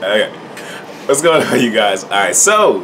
Okay. What's going on, you guys? Alright, so,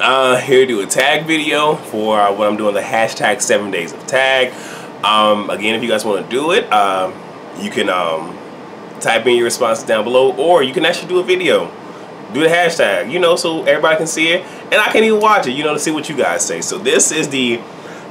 uh, here to do a tag video for uh, what I'm doing, the hashtag 7 days of tag. Um, again, if you guys want to do it, um, you can um, type in your responses down below, or you can actually do a video. Do the hashtag, you know, so everybody can see it, and I can even watch it, you know, to see what you guys say. So this is the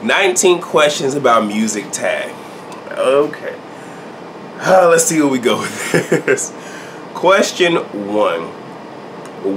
19 questions about music tag. Okay. Uh, let's see where we go with this. Question one.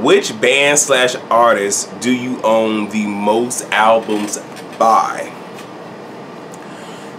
Which band slash artist do you own the most albums by?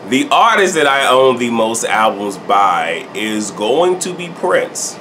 The artist that I own the most albums by is going to be Prince.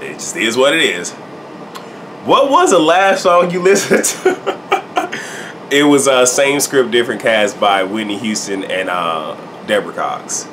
It just is what it is. What was the last song you listened to? it was uh, Same Script, Different Cast by Whitney Houston and uh, Deborah Cox.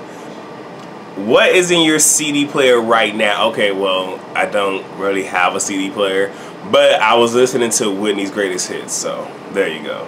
What is in your CD player right now? Okay, well, I don't really have a CD player, but I was listening to Whitney's greatest hits, so there you go.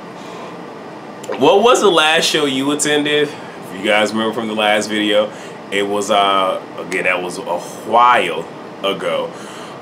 What was the last show you attended? If you guys remember from the last video, it was, uh, again, that was a while ago.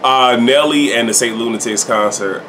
Uh, Nelly and the St. Lunatics concert.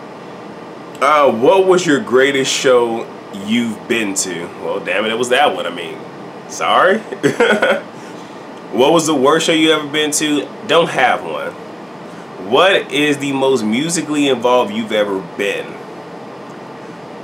Uh, what was your greatest show you've been to? Well, damn it, it was that one. I mean, sorry. What was the worst show you ever been to? Don't have one. What is the most musically involved you've ever been?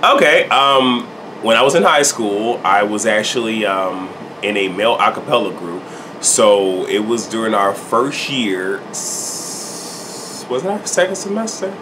Okay, um, when I was in high school, I was actually um, in a male a cappella group. So it was during our first year. Was it our second semester?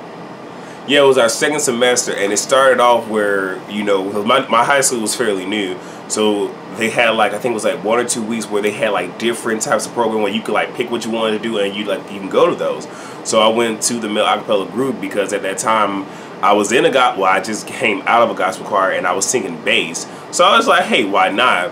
Yeah, it was our second semester, and it started off where, you know, my, my high school was fairly new. So they had like I think it was like one or two weeks where they had like different types of program where you could like pick what you wanted to do and you like you can go to those. So I went to the male acapella group because at that time I was in a gospel. Well, I just came out of a gospel choir and I was singing bass. So I was like, hey, why not?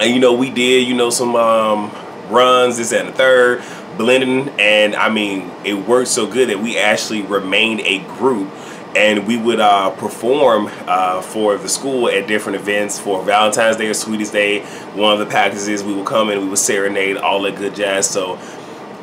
And you know we did you know some um, runs this and the third blending and I mean it worked so good that we actually remained a group and we would uh, perform uh, for the school at different events for Valentine's Day or Sweetest Day. One of the packages we would come and we would serenade all that good jazz. So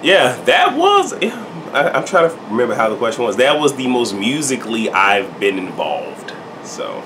yeah, that was. I, am trying to remember how the question was. That was the most musically I've been involved. So,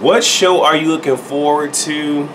what show are you looking forward to?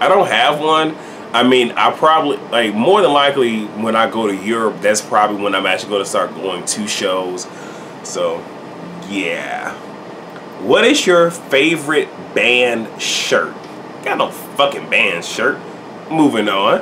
I don't have one. I mean, I probably like more than likely when I go to Europe, that's probably when I'm actually going to start going to shows. So yeah. What is your favorite band shirt? Got no fucking band shirt. Moving on.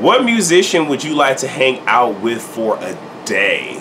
What musician would you like to hang out with for a day?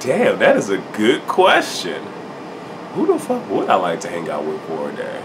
Damn, that is a good question. Who the fuck would I like to hang out with for a day?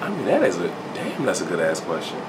I mean, that is a damn. That's a good ass question.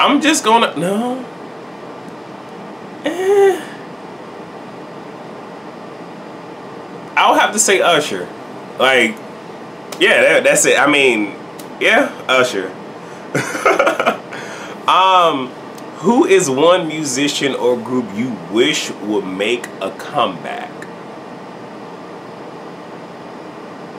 I'm just gonna no. Eh. I'll have to say Usher. Like, yeah, that, that's it. I mean, yeah, Usher. um, who is one musician or group you wish would make a comeback?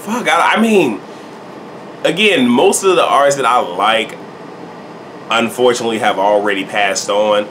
Fuck, I, I mean, again, most of the artists that I like, unfortunately, have already passed on.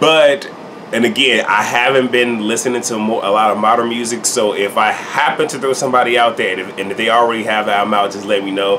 But and again, I haven't been listening to more, a lot of modern music, so if I happen to throw somebody out there, and if, and if they already have the album out, just let me know.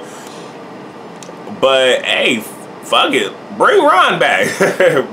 But hey, fuck it, bring Ron back.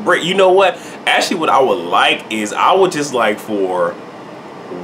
you know what? Actually, what I would like is I would just like for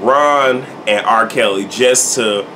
Ron and R. Kelly just to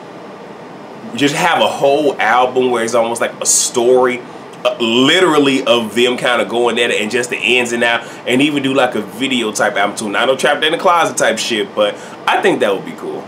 just have a whole album where it's almost like a story uh, literally of them kind of going at it and just the ins and out and even do like a video type album too. Not no trapped in the closet type shit, but I think that would be cool.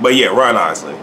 But yeah, Ron Isley.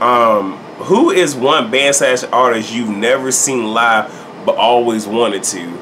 Um, who is one band slash artist you've never seen live but always wanted to?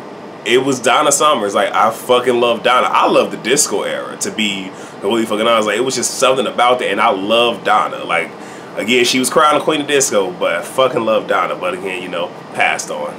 It was Donna Summers. Like I fucking love Donna. I love the disco era to be completely fucking honest. Like it was just something about that and I love Donna. Like Again, she was crowned queen of disco, but I fucking love Donna. But again, you know, passed on.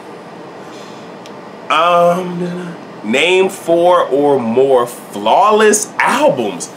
Um, Name four or more flawless albums.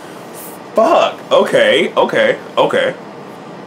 Fuck. Okay. Okay. Okay.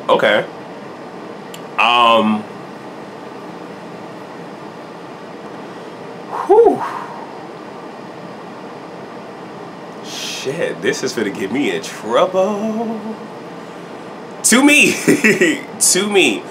Okay. Um. Whew. Shit, this is gonna get me in trouble. To me, to me,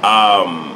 um,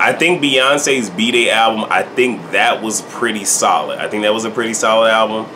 I think Beyonce's B'Day album. I think that was pretty solid. I think that was a pretty solid album.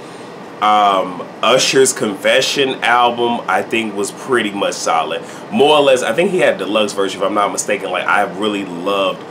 Um, Usher's Confession album, I think, was pretty much solid. More or less, I think he had deluxe version, if I'm not mistaken. Like, I really loved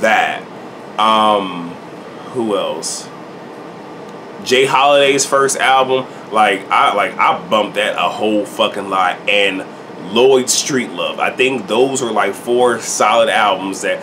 that. Um, who else? J. Holiday's first album, like I like I bumped that a whole fucking lot, and Lloyd Street Love. I think those were like four solid albums that.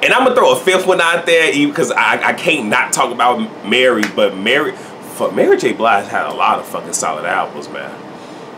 And I'm gonna throw a fifth one out there because I, I can't not talk about Mary, but Mary, fuck, Mary J. Blige had a lot of fucking solid albums, man.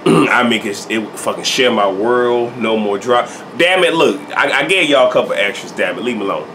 I mean, it, it fucking share my world, no more drop. Damn it, look, I, I gave y'all a couple extras. Damn it, leave me alone.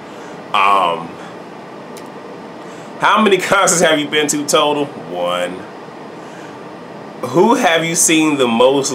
Um, how many concerts have you been to total? One. Who have you seen the most?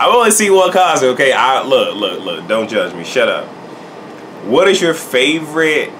I've only seen one concert. Okay, I look, look, look. Don't judge me. Shut up. What is your favorite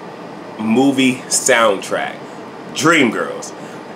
movie soundtrack? Dreamgirls.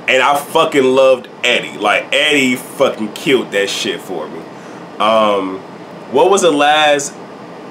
And I fucking loved Eddie. Like Eddie fucking killed that shit for me. Um, what was the last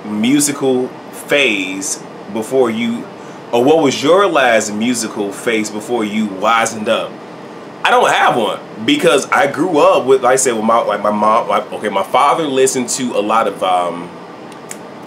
musical phase before you or what was your last musical phase before you wisened up? I don't have one because I grew up with, like I said, with my like my mom. Okay, my father listened to a lot of um,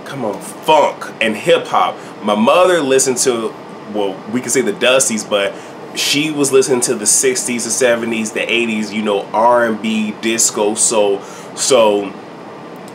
come on, funk and hip hop. My mother listened to, well, we can say the Dusties, but she was listening to the '60s, the '70s, the '80s. You know, R&B, disco, soul. So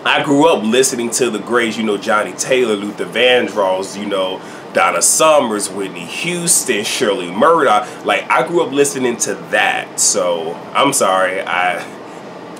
I grew up listening to the greats. You know, Johnnie Taylor, Luther Vandross. You know. Donna Summers, Whitney Houston, Shirley Murdock. Like I grew up listening to that. So I'm sorry, I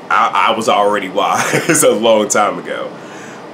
I, I was already wise a long time ago.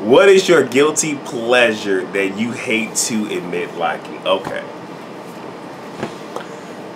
What is your guilty pleasure that you hate to admit liking? Okay.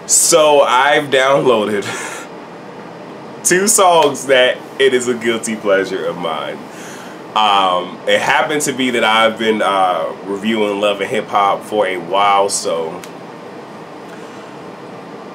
So I've downloaded two songs that it is a guilty pleasure of mine. Um, it happened to be that I've been uh, reviewing Love and Hip Hop for a while, so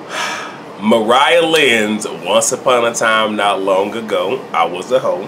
Mariah Lynn's Once Upon a Time Not Long Ago, I Was a Hoe.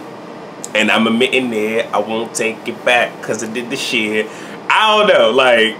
And I'm admitting that I won't take it back because I did the shit. I don't know, like,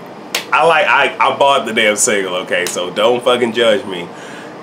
I like, I, I bought the damn single, okay, so don't fucking judge me.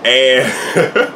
And,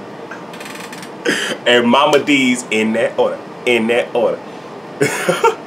and Mama D's in that order, in that order.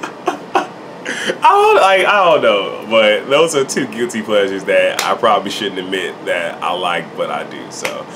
I don't like I don't know, but those are two guilty pleasures that I probably shouldn't admit that I like, but I do. So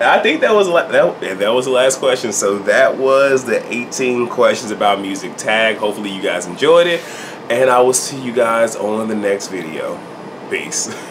I think that was that that was the last question. So that was the 18 questions about music tag. Hopefully you guys enjoyed it, and I will see you guys on the next video. Peace.